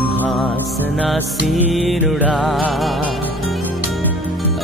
सिंहासना सीनु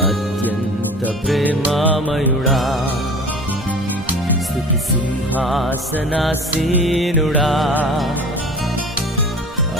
अत्यन्त प्रेमा मयूरा सिद्ध सिंहासना सीनु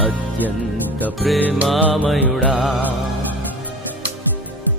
अत्यन्त प्रेमामयूरा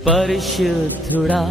पर्शुरा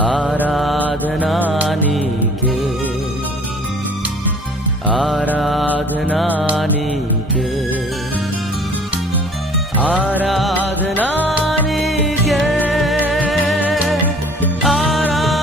आराधना नी के आराधनानि के आराधना के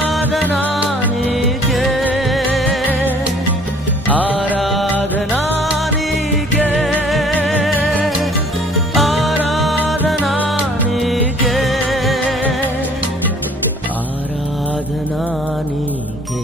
आराधनानि के आ के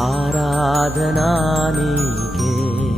आराधना के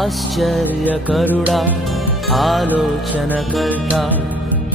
ఆశ్చర్యకరుడా ఆలోచనకర్త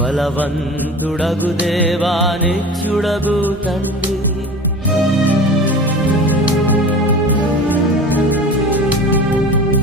బలవంతుడగు దేవా నిత్యుడగు తండ్రి.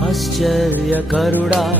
ఆశ్చర్యకరుడా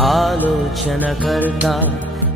ఆలోచనకర్త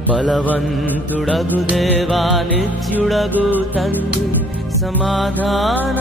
బలవంతుడగు దేవా నిత్యుడగు తండ్రి. సమాధానకర్తయగు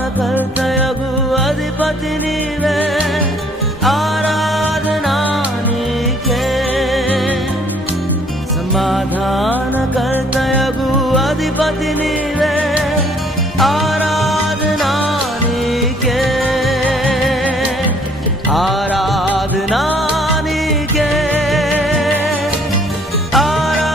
అధిపతి నీవే.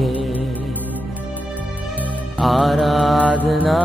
Yeah. आराधना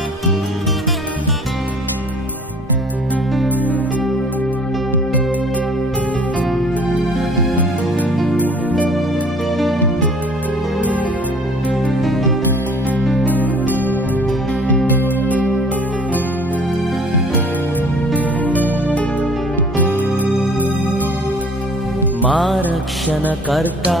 मा रक्षणकर्ता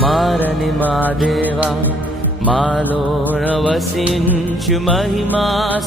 मारनि क्षण कर्ता मारवा मालो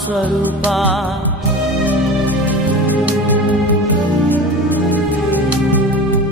नरूपा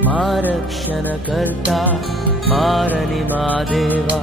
मारक्षण कर्ता मारनिदेवा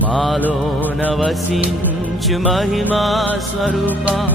मालो न वसिंच महिमा स्वरूपा।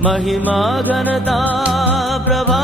महिमा घनता प्रभा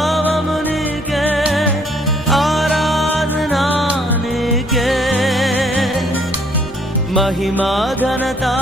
जनता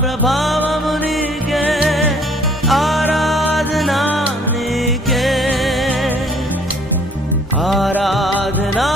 प्रभामुनि के आराधना आराधना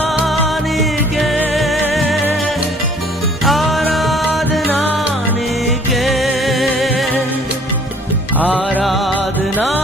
आराधनानि के आराधना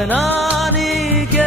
ಆರಾಧನಾನಿಗೆ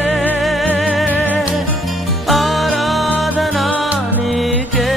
ಆರಾಧನಾನಿಗೆ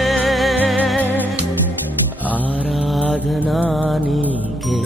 ಆರಾಧನಾನಿಗೆ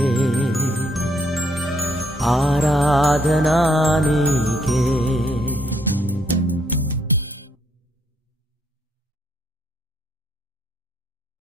ಆರಾಧನಾನಿಗೆ